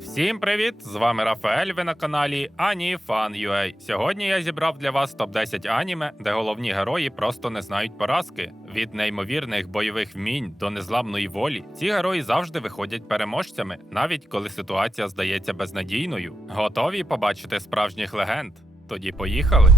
Всім привіт! З вами Рафаель. Ви на каналі AniFan.ua. Сьогодні я зібрав для вас топ 10 аніме, де головні герої просто не знають поразки. Від неймовірних бойових вмінь до незламної волі ці герої завжди виходять переможцями, навіть коли ситуація здається безнадійною. Готові побачити справжніх легенд? Тоді поїхали.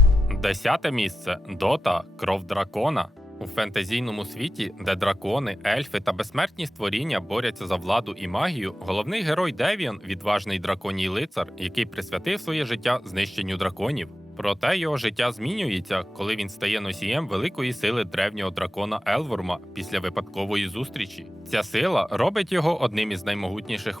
Десяте місце Дота Кров дракона. У фентезійному світі, де дракони, ельфи та безсмертні створіння борються за владу і магію, головний герой Девіон відважний драконій лицар, який присвятив своє життя знищенню драконів. Проте його життя змінюється, коли він стає носієм великої сили древнього дракона Елворма після випадкової зустрічі. Ця сила робить його одним із наймогутніших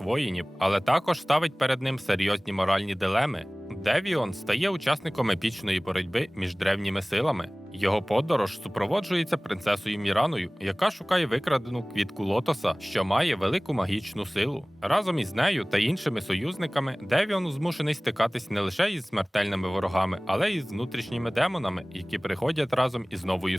воїнів, але також ставить перед ним серйозні моральні дилеми. Девіон стає учасником епічної боротьби між древніми силами. Його подорож супроводжується принцесою Міраною, яка шукає викрадену квітку лотоса, що має велику магічну силу. Разом із нею та іншими союзниками Девіон змушений стикатись не лише із смертельними ворогами, але й з внутрішніми демонами, які приходять разом із новою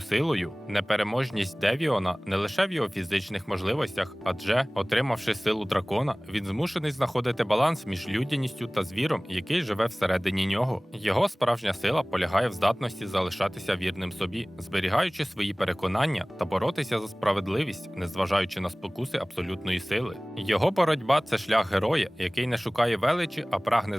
силою. Непереможність Девіона не лише в його фізичних можливостях, адже, отримавши силу дракона, він змушений знаходити баланс між людяністю та звіром, який живе всередині нього. Його справжня сила полягає в здатності залишатися вірним собі, зберігаючи свої переконання та боротися за справедливість, незважаючи на спокуси абсолютної сили. Його боротьба це шлях героя, який не шукає величі, а прагне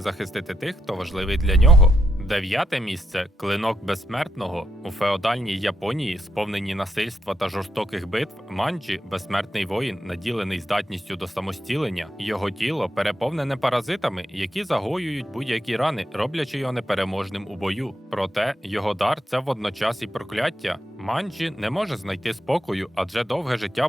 захистити тих, хто важливий для нього. Дев'яте місце клинок безсмертного у феодальній Японії, сповнені насильства та жорстоких битв. Манджі, безсмертний воїн, наділений здатністю до самостілення. Його тіло переповнене паразитами, які загоюють будь-які рани, роблячи його непереможним у бою. Проте його дар це водночас і прокляття. Манджі не може знайти спокою, адже довге життя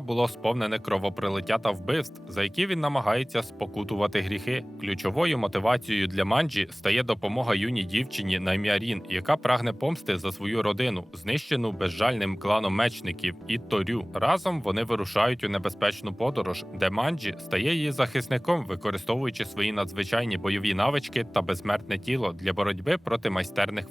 було сповнене кровопролиття та вбивств, за які він намагається спокутувати гріхи. Ключовою мотивацією для Манджі стає допомога юній дівчині на ім'я Рін, яка прагне помсти за свою родину, знищену безжальним кланом мечників і Торю. Разом вони вирушають у небезпечну подорож, де Манджі стає її захисником, використовуючи свої надзвичайні бойові навички та безсмертне тіло для боротьби проти майстерних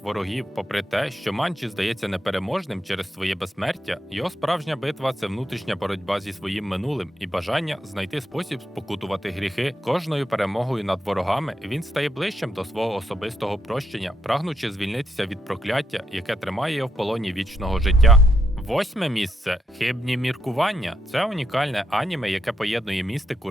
ворогів. Попри те, що Манджі здається непереможним через своє безсмертя, його справжня битва це внутрішня боротьба зі своїм минулим і бажання знайти спосіб спокутувати гріхи. Кожною перемогою над ворогами він стає ближчим до свого особистого прощення, прагнучи звільнитися від прокляття, яке тримає його в полоні вічного життя. Восьме місце хибні міркування. Це унікальне аніме, яке поєднує містику,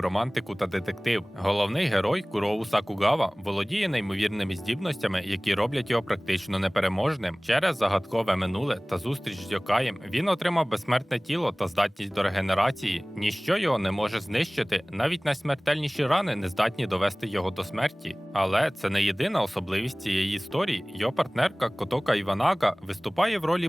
романтику та детектив. Головний герой Куроу Сакугава володіє неймовірними здібностями, які роблять його практично непереможним. Через загадкове минуле та зустріч з Йокаєм він отримав безсмертне тіло та здатність до регенерації. Ніщо його не може знищити, навіть найсмертельніші рани не здатні довести його до смерті. Але це не єдина особливість цієї історії. Його партнерка Котока Іванага виступає в ролі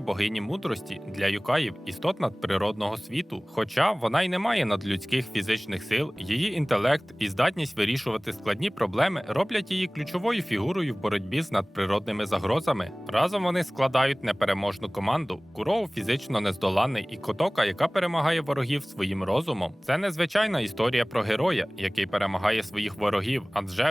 богині мудрості для юкаїв істот надприродного світу. Хоча вона й не має надлюдських фізичних сил, її інтелект і здатність вирішувати складні проблеми роблять її ключовою фігурою в боротьбі з надприродними загрозами. Разом вони складають непереможну команду. Куроу фізично нездоланний і Котока, яка перемагає ворогів своїм розумом. Це незвичайна історія про героя, який перемагає своїх ворогів. Адже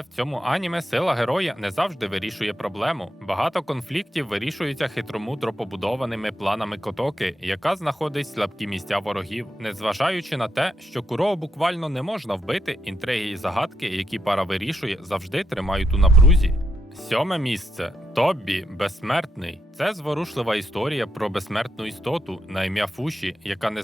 в цьому аніме сила героя не завжди вирішує проблему. Багато конфліктів вирішуються хитромудро побудованими планами Котоки, яка знаходить слабкі місця ворогів, незважаючи на те, що Куроу буквально не можна вбити, інтриги і загадки, які пара вирішує, завжди тримають у напрузі. Сьоме місце Тоббі безсмертний. Це зворушлива історія про безсмертну істоту на ім'я Фуші, яка не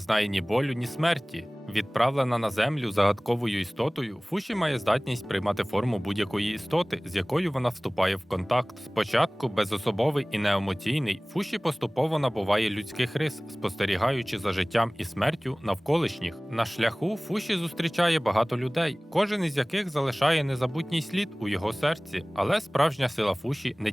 знає ні болю, ні смерті. Відправлена на землю загадковою істотою, Фуші має здатність приймати форму будь-якої істоти, з якою вона вступає в контакт. Спочатку безособовий і неемоційний, Фуші поступово набуває людських рис, спостерігаючи за життям і смертю навколишніх. На шляху Фуші зустрічає багато людей, кожен із яких залишає незабутній слід у його серці. Але справжня сила Фуші не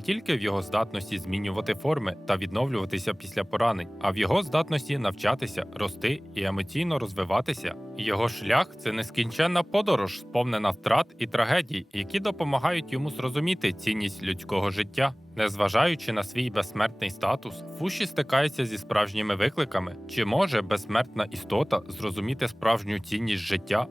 тільки в його здатності змінювати форми та відновлюватися після поранень, а в його здатності навчатися, рости і емоційно розвиватися. Його шлях це нескінченна подорож, сповнена втрат і трагедій, які допомагають йому зрозуміти цінність людського життя. Незважаючи на свій безсмертний статус, Фуші стикається зі справжніми викликами. Чи може безсмертна істота зрозуміти справжню цінність життя,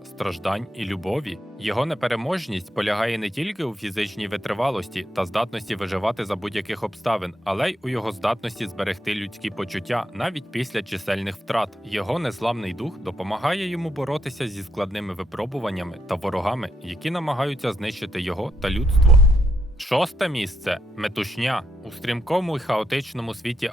страждань і любові? Його непереможність полягає не тільки у фізичній витривалості та здатності виживати за будь-яких обставин, але й у його здатності зберегти людські почуття навіть після чисельних втрат. Його незламний дух допомагає йому боротися зі складними випробуваннями та ворогами, які намагаються знищити його та людство. Шосте місце метушня у стрімкому і хаотичному світі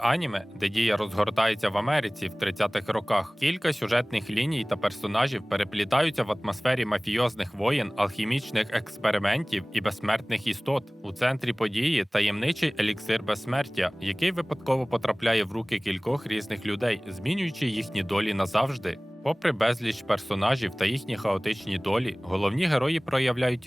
аніме, де дія розгортається в Америці в 30-х роках. Кілька сюжетних ліній та персонажів переплітаються в атмосфері мафіозних воєн, алхімічних експериментів і безсмертних істот. У центрі події таємничий еліксир безсмертя, який випадково потрапляє в руки кількох різних людей, змінюючи їхні долі назавжди. Попри безліч персонажів та їхні хаотичні долі, головні герої проявляють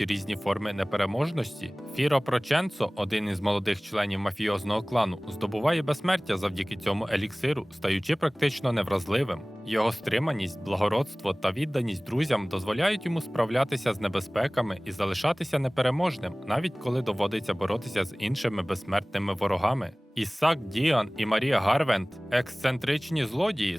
різні форми непереможності. Фіро Проченцо, один із молодих членів мафіозного клану, здобуває безсмертя завдяки цьому еліксиру, стаючи практично невразливим. Його стриманість, благородство та відданість друзям дозволяють йому справлятися з небезпеками і залишатися непереможним, навіть коли доводиться боротися з іншими безсмертними ворогами. Ісак Діан і Марія Гарвент, ексцентричні злодії,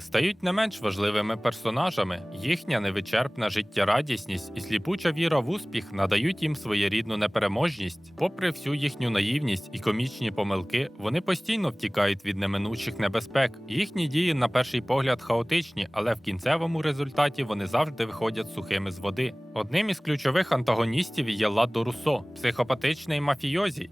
стають не менш важливими персонажами. Їхня невичерпна життєрадісність і сліпуча віра в успіх надають їм своєрідну непереможність. Попри всю їхню наївність і комічні помилки, вони постійно втікають від неминучих небезпек. Їхні дії на перший погляд хаотичні, але в кінцевому результаті вони завжди виходять сухими з води. Одним із ключових антагоністів є Ладо Руссо, психопатичний мафійозі,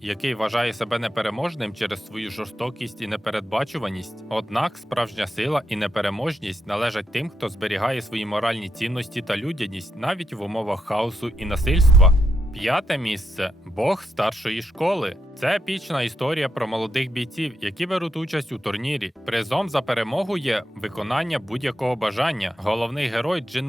який вважає себе непереможним через свою жорстокість і непередбачуваність. Однак справжня сила і непереможність належать тим, хто зберігає свої моральні цінності та людяність навіть в умовах хаосу і насильства. П'яте місце Бог старшої школи. Це епічна історія про молодих бійців, які беруть участь у турнірі. Призом за перемогу є виконання будь-якого бажання. Головний герой Джин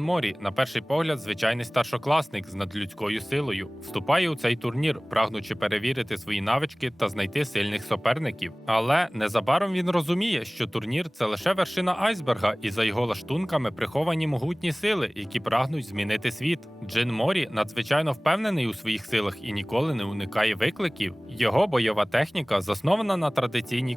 Морі, на перший погляд, звичайний старшокласник з надлюдською силою, вступає у цей турнір, прагнучи перевірити свої навички та знайти сильних суперників. Але незабаром він розуміє, що турнір це лише вершина айсберга, і за його лаштунками приховані могутні сили, які прагнуть змінити світ. Джин Морі надзвичайно впевнений у своїх силах і ніколи не уникає викликів. Його бойова техніка заснована на традиційній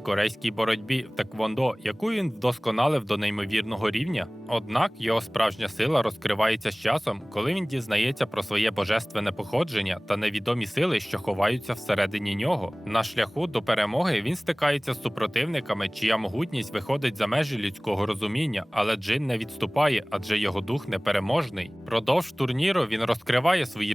корейській боротьбі в теквондо, яку він вдосконалив до неймовірного рівня. Однак його справжня сила розкривається з часом, коли він дізнається про своє божественне походження та невідомі сили, що ховаються всередині нього. На шляху до перемоги він стикається з супротивниками, чия могутність виходить за межі людського розуміння, але Джин не відступає, адже його дух непереможний. Продовж турніру він розкриває свої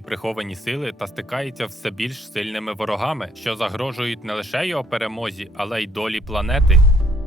приховані сили та стикається все більш сильними ворогами, що загрожують не лише його перемозі, але й долі планети.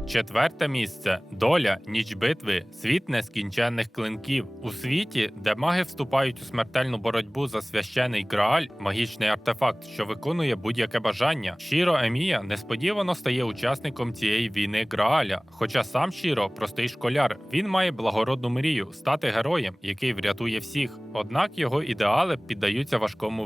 Четверте місце доля, ніч битви, світ нескінченних клинків. У світі, де маги вступають у смертельну боротьбу за священий Грааль, магічний артефакт, що виконує будь-яке бажання. Шіро Емія несподівано стає учасником цієї війни Грааля. Хоча сам Шіро простий школяр, він має благородну мрію стати героєм, який врятує всіх. Однак його ідеали піддаються важкому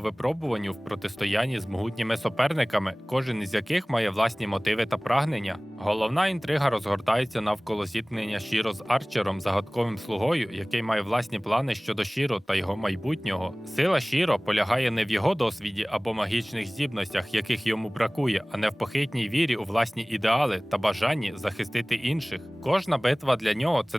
випробуванню в протистоянні з могутніми суперниками, кожен із яких має власні мотиви та прагнення. Головна інтрига розгортається навколо зіткнення Шіро з Арчером, загадковим слугою, який має власні плани щодо Шіро та його майбутнього. Сила Шіро полягає не в його досвіді або магічних здібностях, яких йому бракує, а не в похитній вірі у власні ідеали та бажанні захистити інших. Кожна битва для нього це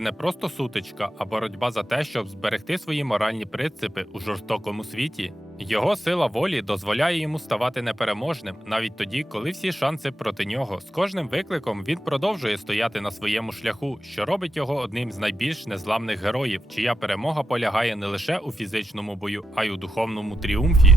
не просто сутичка, а боротьба за те, щоб зберегти свої моральні принципи у жорстокому світі. Його сила волі дозволяє йому ставати непереможним навіть тоді, коли всі шанси проти нього. З кожним викликом він продовжує стояти на своєму шляху, що робить його одним з найбільш незламних героїв, чия перемога полягає не лише у фізичному бою, а й у духовному тріумфі.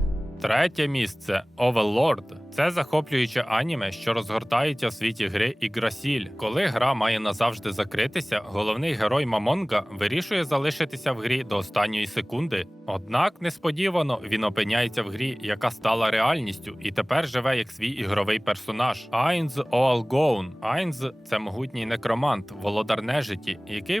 Третє місце Overlord. Це захоплююче аніме, що розгортається в світі гри Іграсіль. Коли гра має назавжди закритися, головний герой Мамонга вирішує залишитися в грі до останньої секунди. Однак несподівано він опиняється в грі, яка стала реальністю, і тепер живе як свій ігровий персонаж. Айнз Оалгоун. Айнз це могутній некромант, володар нежиті, який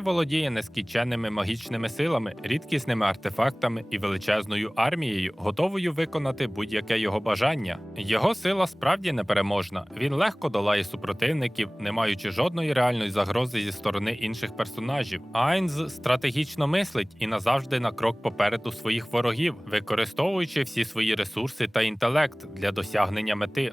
володіє нескінченними магічними силами, рідкісними артефактами і величезною армією, готовою виконати будь-яке його бажання. Його сила справді непереможна. Він легко долає супротивників, не маючи жодної реальної загрози зі сторони інших персонажів. Айнз стратегічно мислить і назавжди на крок попереду своїх ворогів, використовуючи всі свої ресурси та інтелект для досягнення мети,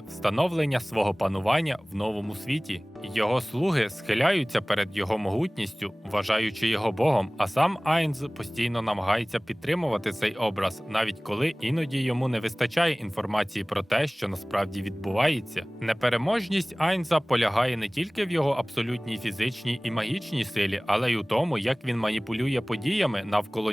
встановлення свого панування в новому світі. Його слуги схиляються перед його могутністю, вважаючи його богом. А сам Айнз постійно намагається підтримувати цей образ, навіть коли іноді йому не вистачає інформації про те, що насправді відбувається. Непереможність Айнза полягає не тільки в його абсолютній фізичній і магічній силі, але й у тому, як він маніпулює подіями навколо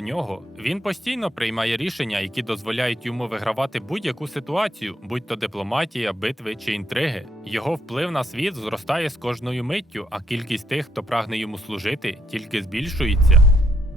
нього. Він постійно приймає рішення, які дозволяють йому вигравати будь-яку ситуацію, будь то дипломатія, битви чи інтриги. Його вплив на світ зростає з кожною миттю, а кількість тих, хто прагне йому служити, тільки збільшується.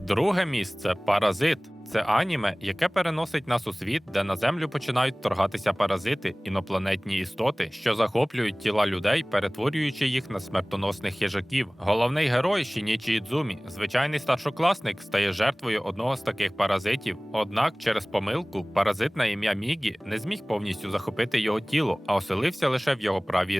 Друге місце паразит. Це аніме, яке переносить нас у світ, де на землю починають торгатися паразити, інопланетні істоти, що захоплюють тіла людей, перетворюючи їх на смертоносних хижаків. Головний герой Шінічі Ідзумі, звичайний старшокласник, стає жертвою одного з таких паразитів. Однак, через помилку, паразит на ім'я Мігі не зміг повністю захопити його тіло, а оселився лише в його правій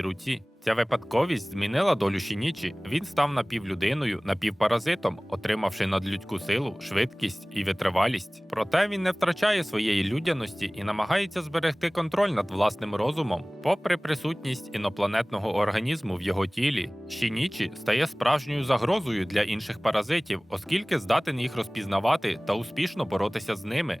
руці. Ця випадковість змінила долю Шінічі. Він став напівлюдиною, напівпаразитом, отримавши надлюдську силу, швидкість і витривалість. Проте він не втрачає своєї людяності і намагається зберегти контроль над власним розумом. Попри присутність інопланетного організму в його тілі, Шінічі стає справжньою загрозою для інших паразитів, оскільки здатен їх розпізнавати та успішно боротися з ними,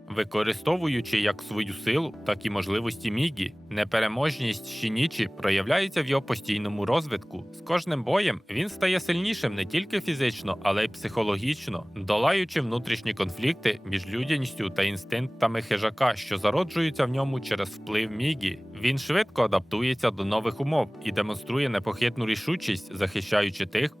використовуючи як свою силу, так і можливості Мігі. Непереможність Шінічі проявляється в його постійному розвитку. З кожним боєм він стає сильнішим не тільки фізично, але й психологічно, долаючи внутрішні конфлікти між людяністю та інстинктами хижака, що зароджуються в ньому через вплив Мігі. Він швидко адаптується до нових умов і демонструє непохитну рішучість, захищаючи тих,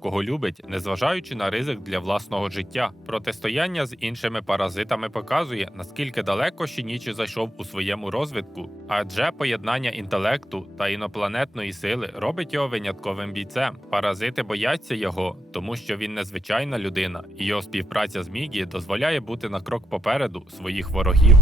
кого любить, незважаючи на ризик для власного життя. Протистояння з іншими паразитами показує, наскільки далеко Шінічі зайшов у своєму розвитку, адже поєднання інтелекту та інопланетної сили робить його винятковим бійцем. Паразити бояться його, тому що він незвичайна людина, і його співпраця з Мігі дозволяє бути на крок попереду своїх ворогів.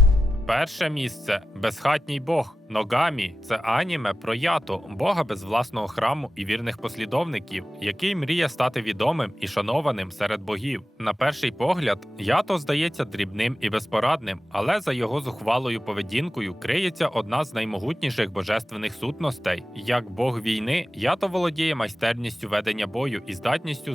Перше місце безхатній бог. Ногамі це аніме про ято, бога без власного храму і вірних послідовників, який мріє стати відомим і шанованим серед богів. На перший погляд, ято здається дрібним і безпорадним, але за його зухвалою поведінкою криється одна з наймогутніших божественних сутностей. Як бог війни, ято володіє майстерністю ведення бою і здатністю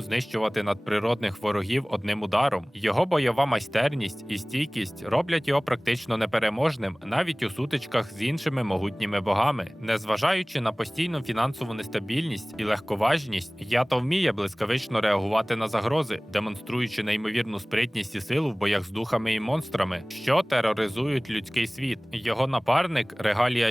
знищувати надприродних ворогів одним ударом. Його бойова майстерність і стійкість роблять його практично непереможним навіть у сутичках з іншими могутніми богами. Незважаючи на постійну фінансову нестабільність і легковажність, ято вміє блискавично реагувати на загрози, демонструючи неймовірну спритність і силу в боях з духами і монстрами, що тероризують людський світ. Його напарник Регалія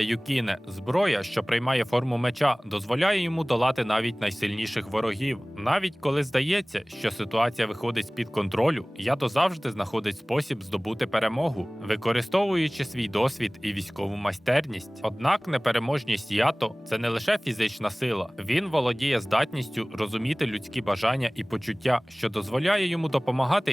Юкіне, зброя, що приймає форму меча, дозволяє йому долати навіть найсильніших ворогів. Навіть коли здається, що ситуація виходить з під контролю, ято завжди знаходить спосіб здобути перемогу, використовуючи свій досвід і військову майстерність. Однак непереможність ято це не лише фізична сила. Він володіє здатністю розуміти людські бажання і почуття, що дозволяє йому допомагати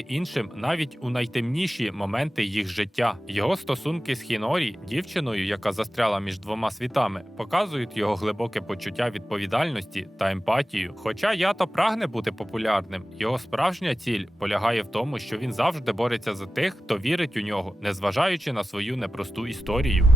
іншим навіть у найтемніші моменти їх життя. Його стосунки з Хінорі, дівчиною, яка застряла між двома світами, показують його глибоке почуття відповідальності та емпатію. Хоча ято прагне бути популярним, його справжня ціль полягає в тому, що він завжди бореться за тих, хто вірить у нього, незважаючи на свою непросту історію.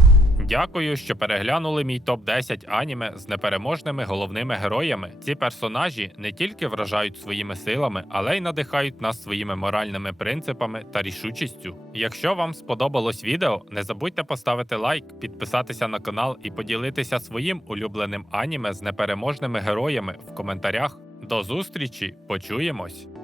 Дякую, що переглянули мій топ 10 аніме з непереможними головними героями. Ці персонажі не тільки вражають своїми силами, але й надихають нас своїми моральними принципами та рішучістю. Якщо вам сподобалось відео, не забудьте поставити лайк, підписатися на канал і поділитися своїм улюбленим аніме з непереможними героями в коментарях. До зустрічі, почуємось!